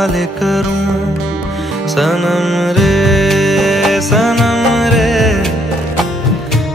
हवाले करूँ? सनम रे सनम रे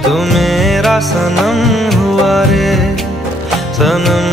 तू मेरा सनम हुआ रे। सनम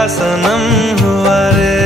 मेरा सनम हुआ रे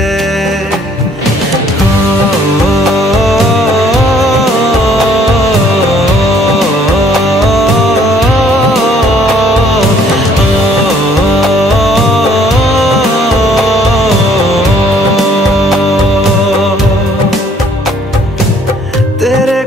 तेरे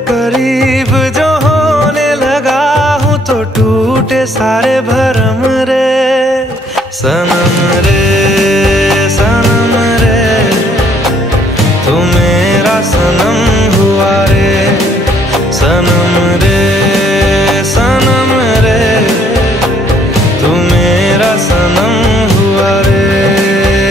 हूँ तो सारे भरम रे सनम रे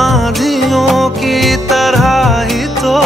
आंधियों की तरह ही तो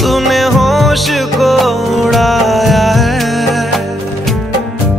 तूने होश को उड़ाया है।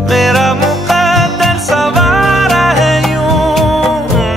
मेरा मुकद्दर सवारा है यूँ,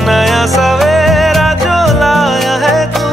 नया सवेरा जो लाया है तू,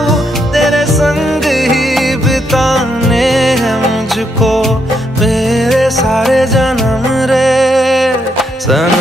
तेरे संग ही बिताने हैं मुझको, मेरे सारे जन्म रे। सनम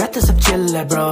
रहते सब चिल है ब्रो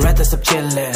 रहते सब चिल है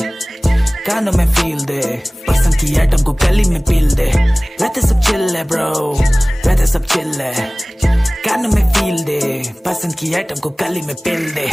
सब चिल है ब्रो सब चिल है कानों में फील दे पसंद की आइटम को गली में पील दे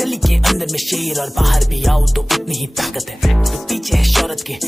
गली के अंदर में शेर और बाहर भी आओ तो उतनी ही ताकत है तो पीछे है शौरत के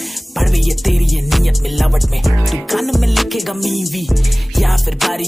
तेरी ये नीयत मिलावट में तू कानों में लिखेगा मीवी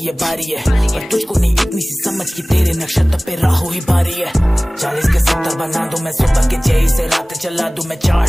बारी है बारी है। पर तुझको नहीं इतनी सी समझ की तेरे नक्षत्र पे राहु ही बारी है। चालीस के सत्तर बना दो मैं सुबह के जय से रात चला दू मैं चार